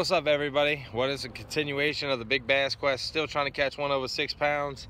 What's up everybody? What is a continuation of the Big Bass Quest? Still trying to catch one over six pounds.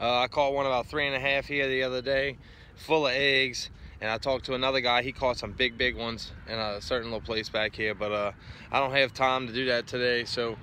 Uh, I caught one about three and a half here the other day, full of eggs. And I talked to another guy, he caught some big, big ones in a certain little place back here. But uh, I don't have time to do that today. So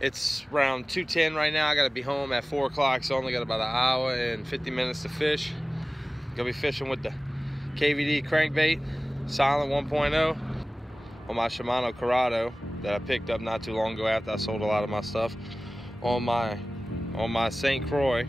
it's around 2.10 right now. I gotta be home at four o'clock. So I only got about an hour and 50 minutes to fish. Gonna be fishing with the KVD crankbait, Silent 1.0 on my Shimano Curado that I picked up not too long ago after I sold a lot of my stuff on my on my St. Croix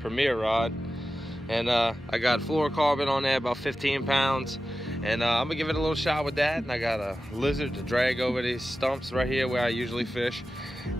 Premier rod. And uh, I got fluorocarbon on there about 15 pounds. And uh, I'm gonna give it a little shot with that. And I got a lizard to drag over these stumps right here where I usually fish.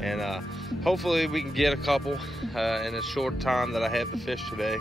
And uh, hopefully we can get a couple uh, in a short time that I have to fish today.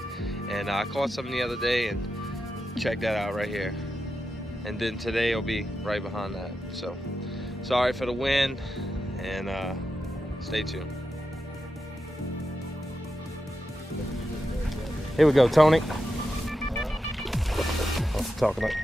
And I caught some the other day and check that out right here. And then today will be right behind that so sorry for the wind and uh, stay tuned. Here we go Tony. Oh, talking like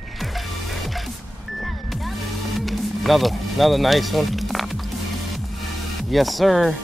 another another nice one. Yes sir.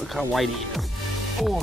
Look how white he is. Oh.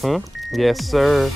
Hmm? Yes sir.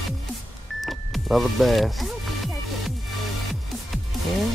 Another bass. Yeah.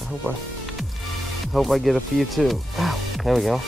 I hope I hope I get a few too. Ow, there we go.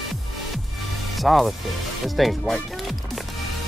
Solid fish. This thing's white.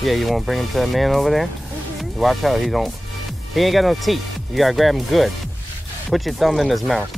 Yeah, you want to bring him to that man over there? Mm -hmm. Watch out, he don't. He ain't got no teeth. You gotta grab him good. Put your thumb in his mouth,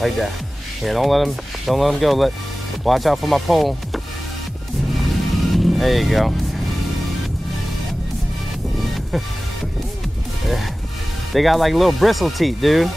like that. Yeah, don't let him. Don't let him go. Let. Watch out for my pole. There you go. They got like little bristle teeth, dude.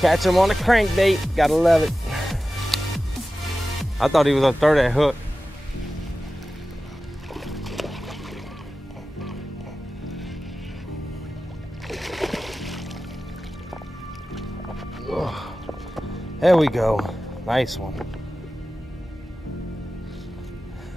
Catch them on a crankbait. Gotta love it. I thought he was gonna throw that hook. There we go. Nice one.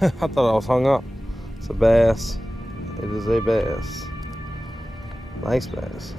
I thought I was hung up. It's a bass. It is a bass. Nice bass.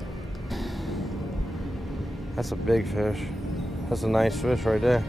That's a big fish. That's a nice fish right there.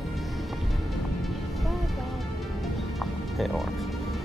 It works.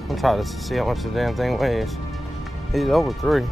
I'm trying to see how much the damn thing weighs. He's over three.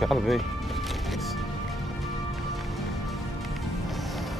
Gotta be.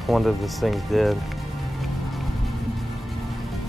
Wonder if this thing's dead.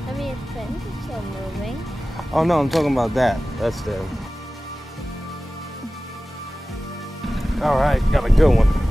I mean, its fins are still moving. Oh no, I'm talking about that. That's dead. All right, got a good one.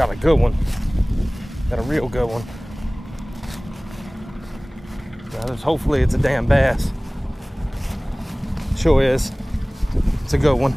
Got a good one. Got a real good one. Now, hopefully it's a damn bass. Sure is. It's a good one.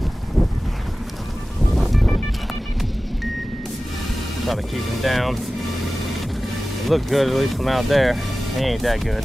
Try to keep him down. It looked good, at least from out there. He ain't that good.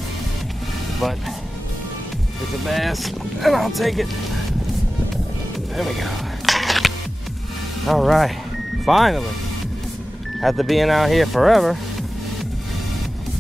But it's a bass, and I'll take it. There we go. All right, finally after being out here forever,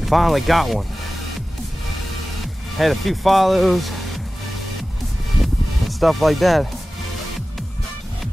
finally got one. Had a few follows and stuff like that,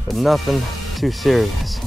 but nothing too serious.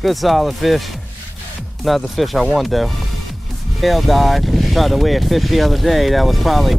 Good solid fish. Not the fish I want though. Tail dive. Tried to weigh a fish the other day. That was probably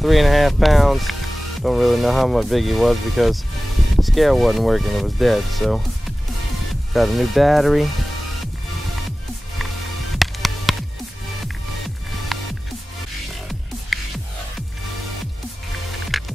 three and a half pounds. Don't really know how much big he was because scale wasn't working, it was dead. So got a new battery.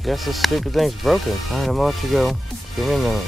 Guess this stupid thing's broken. All right, I'm gonna let you go. Just give me a minute.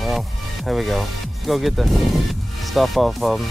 Well, there we go. Let's go get the stuff off of them.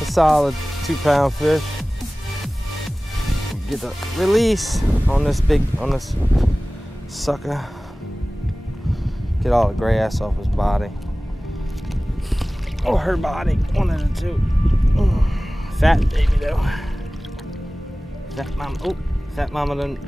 A solid two pound fish. Get the release on this big, on this sucker. Get all the grass off his body. Or her body, one of the two. Mm. Fat baby though. Fat mama, oh, fat mama done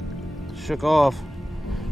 shook off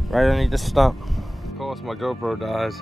right underneath the stump. Of course my GoPro dies.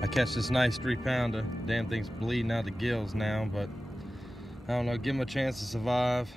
I catch this nice three pounder. Damn thing's bleeding out the gills now, but I don't know, give him a chance to survive,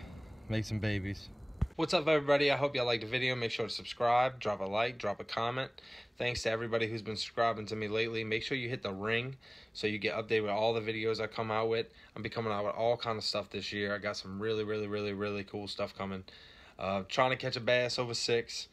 make some babies. What's up, everybody? I hope y'all liked the video. Make sure to subscribe, drop a like, drop a comment. Thanks to everybody who's been subscribing to me lately. Make sure you hit the ring so you get updated with all the videos I come out with. I'm be coming out with all kind of stuff this year. I got some really, really, really, really cool stuff coming. Uh, trying to catch a bass over six.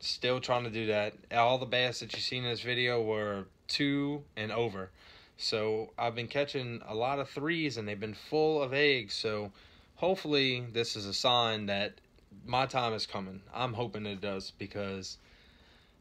Still trying to do that. All the bass that you seen in this video were two and over. So I've been catching a lot of threes and they've been full of eggs. So hopefully this is a sign that my time is coming. I'm hoping it does because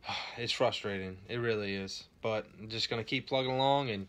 it's frustrating. It really is. But I'm just going to keep plugging along and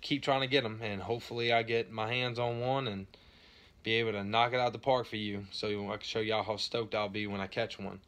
keep trying to get them. And hopefully I get my hands on one and be able to knock it out the park for you so I can show y'all how stoked I'll be when I catch one.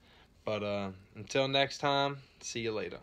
But uh, until next time, see you later.